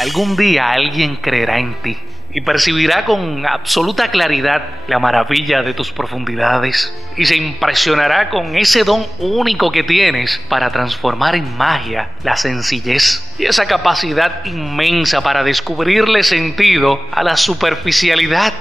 Algún día alguien creerá en ti y percibirá con absoluta claridad la maravilla de tus profundidades y se impresionará con ese don único que tienes para transformar en magia la sencillez y esa capacidad inmensa para descubrirle sentido a la superficialidad.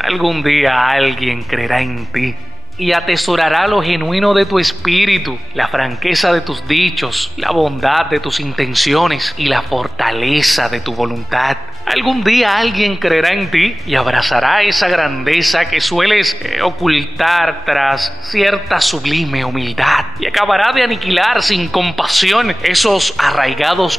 Algún día alguien creerá en ti y atesorará lo genuino de tu espíritu, la franqueza de tus dichos, la bondad de tus intenciones y la fortaleza de tu voluntad. Algún día alguien creerá en ti y abrazará esa grandeza que sueles eh, ocultar tras cierta sublime humildad y acabará de aniquilar sin compasión esos arraigados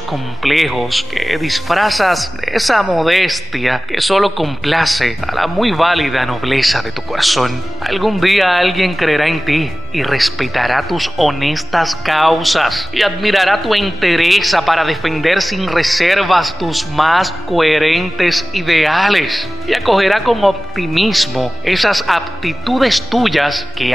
complejos que disfrazas de esa modestia que solo complace a la muy válida nobleza de tu corazón. Algún día alguien creerá en ti y respetará tus honestas causas y admirará tu entereza para defender sin reservas tus más coherentes ideales y acogerá con optimismo esas aptitudes tuyas que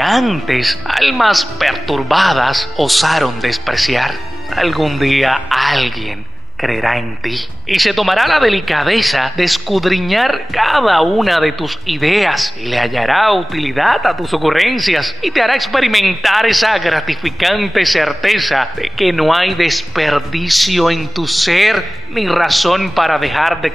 antes almas perturbadas osaron despreciar. Algún día alguien creerá en ti y se tomará la delicadeza de escudriñar cada una de tus ideas y le hallará utilidad a tus ocurrencias y te hará experimentar esa gratificante certeza de que no hay desperdicio en tu ser ni razón para dejar de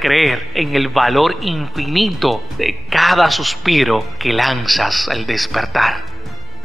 creer en el valor infinito de cada suspiro que lanzas al despertar.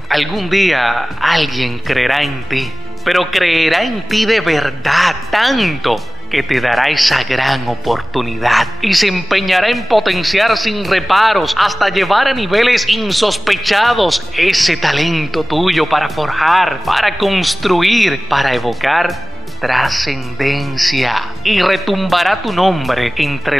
Algún día alguien creerá en ti pero creerá en ti de verdad tanto que te dará esa gran oportunidad. Y se empeñará en potenciar sin reparos hasta llevar a niveles insospechados ese talento tuyo para forjar, para construir, para evocar trascendencia. Y retumbará tu nombre entre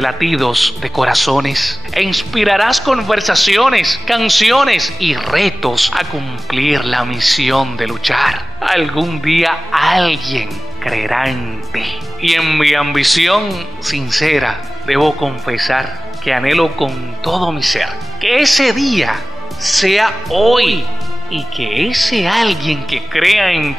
latidos de corazones. E inspirarás conversaciones, canciones y retos a cumplir la misión de luchar. Algún día alguien creerá en ti. Y en mi ambición sincera debo confesar que anhelo con todo mi ser que ese día sea hoy y que ese alguien que crea en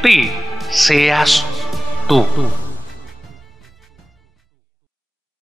ti seas tú.